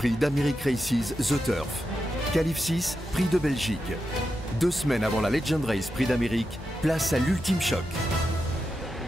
Prix d'Amérique Races The Turf. Qualif 6, Prix de Belgique. Deux semaines avant la Legend Race Prix d'Amérique, place à l'ultime choc.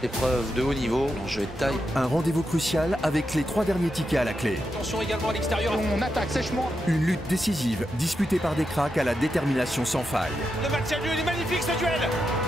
Épreuve de haut niveau, enjeu de taille. Un rendez-vous crucial avec les trois derniers tickets à la clé. Attention également à l'extérieur. On attaque sèchement. Une lutte décisive, disputée par des cracks à la détermination sans faille. Le match a lieu, il est magnifique ce duel.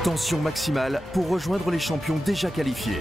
Tension maximale pour rejoindre les champions déjà qualifiés.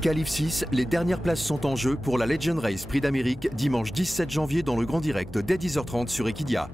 Qualif 6, les dernières places sont en jeu pour la Legend Race Prix d'Amérique dimanche 17 janvier dans le Grand Direct dès 10h30 sur Equidia.